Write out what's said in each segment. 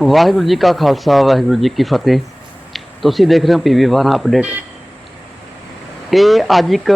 ਵਾਹਿਗੁਰੂ ਜੀ ਕਾ ਖਾਲਸਾ, ਵਾਹਿਗੁਰੂ ਜੀ ਕੀ ਫਤਿਹ। ਤੁਸੀਂ ਦੇਖ ਰਹੇ ਹੋ ਪੀਵੀ 12 ਅਪਡੇਟ ਇਹ ਅੱਜ ਇੱਕ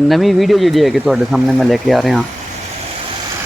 ਨਵੀਂ ਵੀਡੀਓ ਜਿਹੜੀ ਹੈ ਕਿ ਤੁਹਾਡੇ ਸਾਹਮਣੇ ਮੈਂ ਲੈ ਕੇ ਆ ਰਿਹਾ।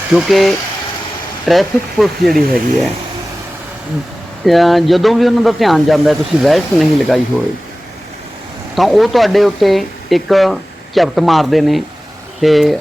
ਕਿਉਂਕਿ ਟ੍ਰੈਫਿਕ ਪੁਲਿਸ ਜਿਹੜੀ ਹੈਗੀ ਹੈ ਜਦੋਂ ਵੀ ਉਹਨਾਂ ਦਾ ਧਿਆਨ ਜਾਂਦਾ ਹੈ ਤੁਸੀਂ ਵੈਲਟ ਨਹੀਂ ਲਗਾਈ ਹੋਵੇ, ਤਾਂ ਉਹ ਤੁਹਾਡੇ ਉੱਤੇ ਇੱਕ ਚਪਟ ਮਾਰਦੇ ਨੇ ਤੇ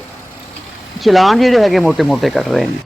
ਚਲਾਨ ਜਿਹੜੇ ਹੈਗੇ ਮੋٹے-ਮੋٹے ਕੱਟ ਰਹੇ ਨੇ।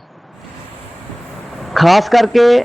ਖਾਸ ਕਰਕੇ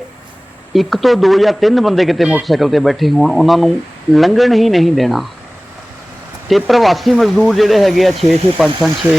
ਇੱਕ ਤੋਂ ਦੋ ਜਾਂ ਤਿੰਨ ਬੰਦੇ ਕਿਤੇ ਮੋਟਰਸਾਈਕਲ ਤੇ ਬੈਠੇ ਹੋਣ, ਉਹਨਾਂ ਨੂੰ ਲੰਘਣ ਹੀ ਨਹੀਂ ਦੇਣਾ। ਤੇ ਪ੍ਰਵਾਸੀ ਮਜ਼ਦੂਰ ਜਿਹੜੇ ਹੈਗੇ ਆ 6 6 5 5 6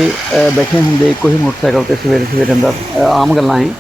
ਬੈਠੇ ਹੁੰਦੇ ਇੱਕੋ ਹੀ ਮੋਟਰਸਾਈਕਲ ਤੇ ਸਵੇਰੇ ਸਵੇਰੇ ਅੰਦਰ ਆਮ ਗੱਲਾਂ ਹੈ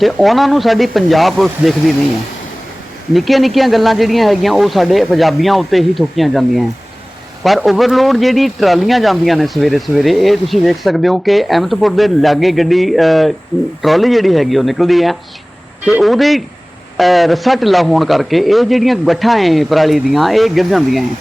ਤੇ ਉਹਨਾਂ ਨੂੰ ਸਾਡੀ ਪੰਜਾਬ ਪੁਲਿਸ ਦੇਖਦੀ ਨਹੀਂ ਹੈ। ਨਿੱਕੀਆਂ ਨਿੱਕੀਆਂ ਗੱਲਾਂ ਜਿਹੜੀਆਂ ਹੈਗੀਆਂ, ਉਹ ਸਾਡੇ ਪੰਜਾਬੀਆਂ ਉੱਤੇ ਹੀ ਥੋਕੀਆਂ ਜਾਂਦੀਆਂ ਹੈ। ਪਰ ਓਵਰਲੋਡ ਜਿਹੜੀ ਟਰਾਲੀਆਂ ਜਾਂਦੀਆਂ ਨੇ ਸਵੇਰੇ ਸਵੇਰੇ, ਇਹ ਤੁਸੀਂ ਵੇਖ ਸਕਦੇ ਹੋ ਕਿ ਅਹਿਮਦਪੁਰ ਦੇ ਲਾਗੇ ਗੱਡੀ ਟਰਾਲੀ ਜਿਹੜੀ ਹੈਗੀ, ਉਹ ਨਿਕਲਦੀ ਹੈ। ਤੇ ਉਹਦੇ ਰੱਸਾ ਢਿੱਲਾ ਹੋਣ ਕਰਕੇ ਇਹ ਜਿਹੜੀਆਂ ਗੱਠਾਂ ਐ ਪਰਾਲੀ ਦੀਆਂ, ਇਹ ਗਿਰ ਜਾਂਦੀਆਂ ਐ।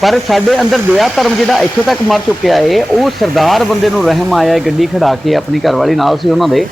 ਪਰ ਸਾਡੇ ਅੰਦਰ ਦਇਆ ਧਰਮ ਜਿਹੜਾ ਇੱਥੇ ਤੱਕ ਮਰ ਚੁੱਕਿਆ ਏ, ਉਹ ਸਰਦਾਰ ਬੰਦੇ ਨੂੰ ਰਹਿਮ ਆਇਆ ਏ ਗੱਡੀ ਖੜਾ ਕੇ ਆਪਣੀ ਘਰਵਾਲੀ ਨਾਲ ਸੀ ਉਹਨਾਂ ਦੇ।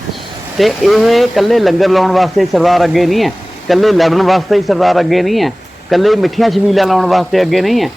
ਤੇ ਇਹ ਇਕੱਲੇ ਲੰਗਰ ਲਾਉਣ ਵਾਸਤੇ ਸਰਦਾਰ ਅੱਗੇ ਨਹੀਂ ਹੈ ਇਕੱਲੇ ਲੜਨ ਵਾਸਤੇ ਹੀ ਸਰਦਾਰ ਅੱਗੇ ਨਹੀਂ ਹੈ ਇਕੱਲੇ ਮਿੱਠੀਆਂ ਛਬੀਲਾਂ ਲਾਉਣ ਵਾਸਤੇ ਅੱਗੇ ਨਹੀਂ ਹੈ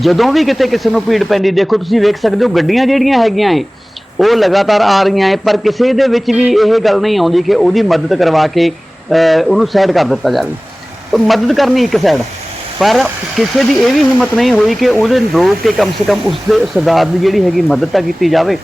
ਜਦੋਂ ਵੀ ਕਿਤੇ ਕਿਸੇ ਨੂੰ ਭੀੜ ਪੈਂਦੀ, ਦੇਖੋ ਤੁਸੀਂ ਵੇਖ ਸਕਦੇ ਹੋ ਗੱਡੀਆਂ ਜਿਹੜੀਆਂ ਹੈਗੀਆਂ ਏ, ਉਹ ਲਗਾਤਾਰ ਆ ਰਹੀਆਂ ਏ, ਪਰ ਕਿਸੇ ਦੇ ਵਿੱਚ ਵੀ ਇਹ ਗੱਲ ਨਹੀਂ ਆਉਂਦੀ ਕਿ ਉਹਦੀ ਮਦਦ ਕਰਵਾ ਕੇ ਉਹਨੂੰ ਸਾਈਡ ਕਰ ਦਿੱਤਾ ਜਾਵੇ। ਉਹ ਮਦਦ ਕਰਨੀ ਇੱਕ ਸਾਈਡ ਪਰ ਕਿਸੇ ਦੀ ਇਹ ਵੀ ਹਿੰਮਤ ਨਹੀਂ ਹੋਈ ਕਿ ਉਹਦੇ ਰੋਕ ਕੇ ਕਮ ਸੇ ਕਮ ਉਸ ਦੇ ਸਰਦਾਰ ਦੀ ਜਿਹੜੀ ਹੈਗੀ ਮਦਦ ਤਾਂ ਕੀਤੀ ਜਾਵੇ।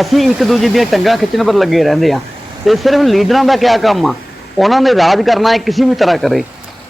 ਅਸੀਂ ਇੱਕ ਦੂਜੇ ਦੀਆਂ ਟੰਗਾਂ ਖਿੱਚਣ ਪਰ ਲੱਗੇ ਰਹਿੰਦੇ ਆ ਤੇ ਸਿਰਫ ਲੀਡਰਾਂ ਦਾ ਕਿਆ ਕੰਮ ਆ? ਉਹਨਾਂ ਨੇ ਰਾਜ ਕਰਨਾ ਹੈ, ਕਿਸੇ ਵੀ ਤਰ੍ਹਾਂ ਕਰੇ।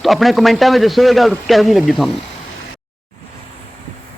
ਤਾਂ ਆਪਣੇ ਕਮੈਂਟਾਂ ਵਿੱਚ ਦੱਸੋ, ਇਹ ਗੱਲ ਕਿਹੋ ਜਿਹੀ ਲੱਗੀ ਤੁਹਾਨੂੰ?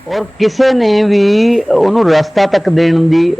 ਔਰ ਕਿਸੇ ਨੇ ਵੀ ਉਹਨੂੰ ਰਸਤਾ ਤੱਕ ਦੇਣ ਦੀ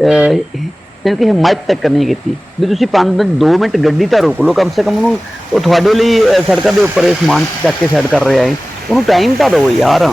ਯਾਨੀ ਕਿ ਹਿਮਾਇਤ ਤੱਕ ਨਹੀਂ ਕੀਤੀ। ਵੀ ਤੁਸੀਂ 5 ਮਿੰਟ 2 ਮਿੰਟ ਗੱਡੀ ਤਾਂ ਰੋਕ ਲਓ, ਕਮ ਸੇ ਕਮ ਉਹਨੂੰ, ਉਹ ਤੁਹਾਡੇ ਲਈ ਸੜਕਾਂ ਦੇ ਉੱਪਰ ਇਹ ਸਮਾਨ ਚੱਕ ਕੇ ਸਾਈਡ ਕਰ ਰਿਹਾ ਹੈ ਉਹਨੂੰ ਟਾਈਮ ਤਾਂ ਦਿਓ ਯਾਰ।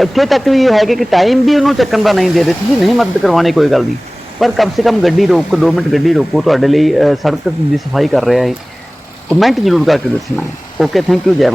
ਇੱਥੇ ਤੱਕ ਵੀ ਹੈ ਕਿ ਟਾਈਮ ਵੀ ਉਹਨੂੰ ਚੱਕਣ ਦਾ ਨਹੀਂ ਦੇ ਰਹੇ। ਤੁਸੀਂ ਨਹੀਂ ਮਦਦ ਕਰਵਾਣੀ ਕੋਈ ਗੱਲ ਨਹੀਂ। ਪਰ ਕਮ ਸੇ ਕਮ ਗੱਡੀ ਰੋਕੋ 2 ਮਿੰਟ ਗੱਡੀ ਰੋਕੋ, ਤੁਹਾਡੇ ਲਈ ਸੜਕ ਦੀ ਸਫ਼ਾਈ ਕਰ ਰਿਹਾ ਹੈ ਕਮੈਂਟ ਜ਼ਰੂਰ ਕਰਕੇ ਦੱਸਣਾ। ਹੈ ਓਕੇ ਥੈਂਕ ਯੂ ਜੈ ਮਾਤਾ।